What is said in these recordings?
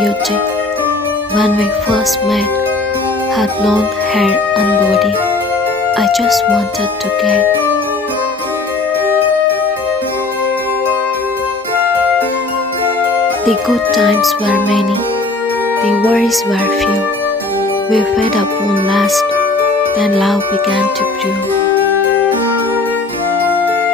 beauty. When we first met, her blonde hair and body, I just wanted to get. The good times were many, the worries were few. We fed upon lust, then love began to brew.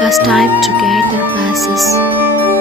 As time together passes,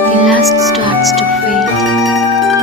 the lust starts to fade.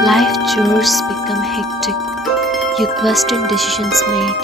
Life chores become hectic. You question decisions made.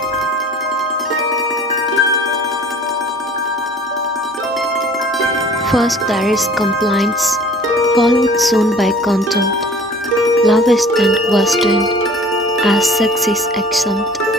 First there is compliance, followed soon by contempt. Love is then questioned as sex is exempt.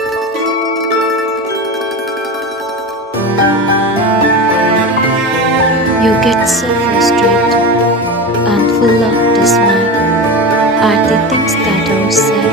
Get so frustrated and full of dismay at the things that are said.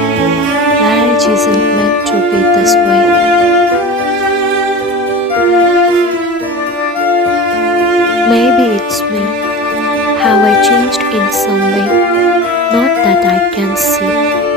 Marriage isn't meant to be this way. Maybe it's me. Have I changed in some way? Not that I can see.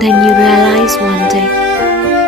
Then you realize one day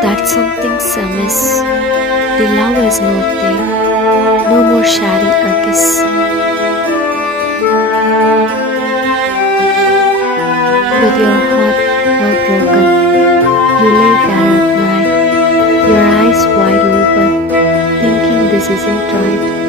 that something's amiss. The love is not there. No more sharing a kiss. With your heart now broken, you lay there at night, your eyes wide open, thinking this isn't right.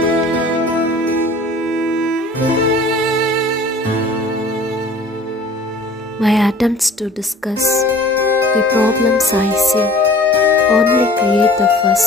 My attempts to discuss the problems I see only create a fuss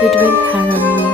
between her and me.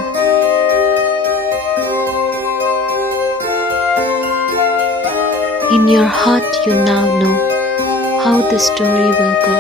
In your heart, you now know how the story will go.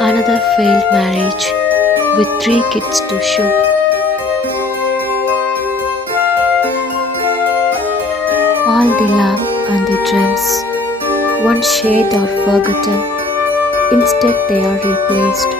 Another failed marriage with three kids to show. All the love and the dreams once shared are forgotten. Instead, they are replaced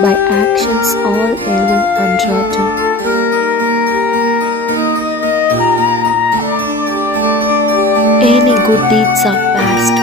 by actions all evil and rotten. Any good deeds are past,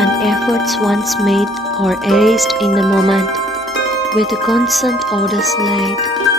and efforts once made are erased in a moment, with a consent orders laid.